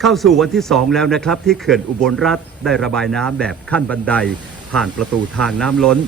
เข้าสู่วันที่ 2 แล้วนะครับ ที่เขื่อนอุบลรัฐได้ระบายน้ำแบบขั้นบันได ผ่านประตูทางน้ำล้น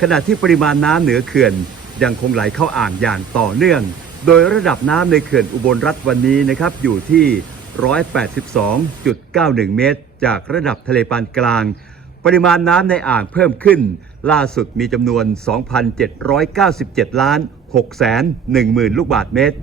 ขณะที่ปริมาณน้ำเหนือเขื่อน ยังคงไหลเข้าอ่างอย่างต่อเนื่อง โดยระดับน้ำในเขื่อนอุบลรัฐวันนี้นะครับอยู่ที่ 182.91 เมตร จากระดับทะเลปานกลาง ปริมาณน้ำในอ่างเพิ่มขึ้น ล่าสุดมีจำนวน 2,797 ล้าน6แสน1หมื่นลูกบาทเมตร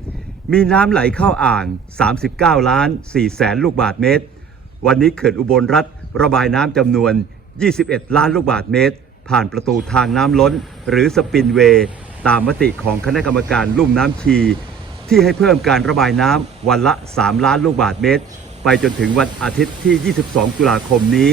มีน้ำไหลเข้าอ่าง 39 ล้าน4แสนลูกบาทเมตร วันนี้เขื่อนอุบลรัฐระบายน้ำจำนวน 21 ล้านลูกบาทเมตร ผ่านประตูทางน้ำล้น หรือสปินเวย์ ตามมติของคณะกรรมการลุ่มน้ำชี ที่ให้เพิ่มการระบายน้ำวันละ 3 ล้านลูกบาทเมตร ไปจนถึงวันอาทิตย์ที่ 22 ตุลาคมนี้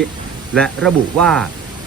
และระบุว่า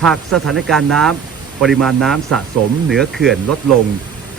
หากสถานการณ์น้ำปริมาณน้ำสะสมเหนือเขื่อนลดลง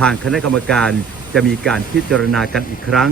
ทางคณะกรรมการ จะมีการพิจารณากันอีกครั้ง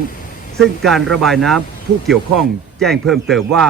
ซึ่งการระบายน้ำผู้เกี่ยวข้องแจ้งเพิ่มเติมว่า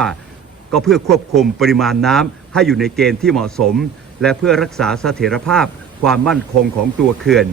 ก็เพื่อควบคุมปริมาณน้ำให้อยู่ในเกณฑ์ที่เหมาะสม และเพื่อรักษาเสถียรภาพความมั่นคงของตัวเขื่อน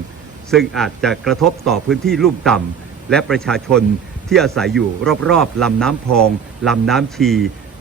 ซึ่งอาจจะกระทบต่อพื้นที่ลุ่มต่ำและประชาชนที่อาศัยอยู่รอบๆลำน้ำพองลำน้ำชี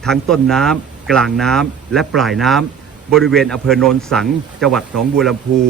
ทั้งต้นน้ำกลางน้ำและปลายน้ำบริเวณอำเภอโนนสัง จังหวัดหนองบัวลำพู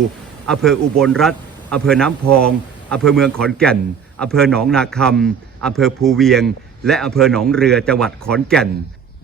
อำเภออุบลรัฐอำเภอน้ำพอง อำเภอเมืองขอนแก่นอำเภอหนองนาคำอำเภอภูเวียง และอำเภอหนองเรือจังหวัดขอนแก่น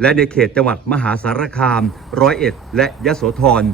และในเขตจังหวัดมหาสารคาม ร้อยเอ็ด และยะโสธร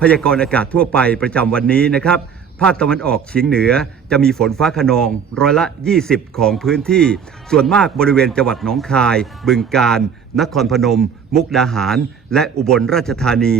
พยากรณ์อากาศทั่วไปประจำวันนี้นะครับ ภาคตะวันออกเฉียงเหนือจะมีฝนฟ้าขนองร้อยละ 20 ของพื้นที่ ส่วนมากบริเวณจังหวัดหนองคาย บึงกาฬนครพนม มุกดาหาร และอุบลราชธานี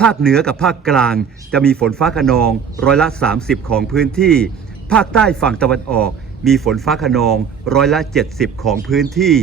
ภาคเหนือกับภาคกลางจะมีฝนฟ้าขนองร้อยละ 30 ของพื้นที่ ภาคใต้ฝั่งตะวันออกมีฝนฟ้าขนองร้อยละ 70 ของพื้นที่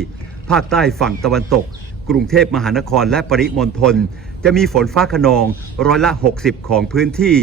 ภาคใต้ฝั่งตะวันตก กรุงเทพมหานครและปริมณฑลจะมีฝนฟ้าขนองร้อยละ 60 ของพื้นที่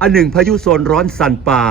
อันหนึ่งพายุโซนร้อนซันปา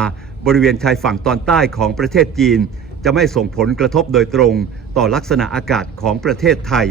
บริเวณชายฝั่งตอนใต้ของประเทศจีน จะไม่ส่งผลกระทบโดยตรงต่อลักษณะอากาศของประเทศไทย